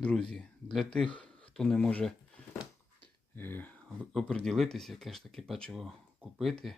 Друзі, для тих, хто не може е, оприділитися, яке ж таке печиво купити, е,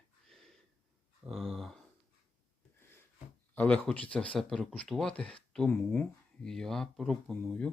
але хочеться все перекуштувати, тому я пропоную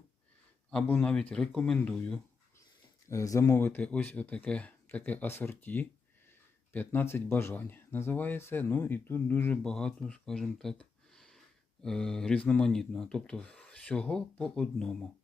або навіть рекомендую е, замовити ось отаке таке асорті. 15 бажань називається. Ну і тут дуже багато, скажімо так, різноманітного. Тобто всього по одному.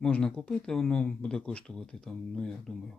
Можна купити, воно буде коштувати там, ну я думаю,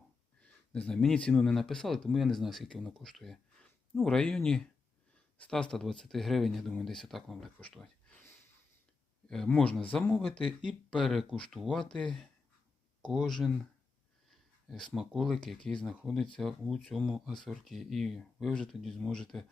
не знаю. Мені ціну не написали, тому я не знаю, скільки воно коштує. Ну, в районі 100-120 гривень, я думаю, десь отак воно буде коштувати. Е, Можна замовити і перекуштувати кожен е, смаколик, який знаходиться у цьому асорті. І ви вже тоді зможете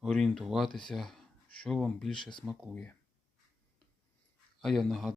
орієнтуватися, що вам більше смакує. А я нагадую.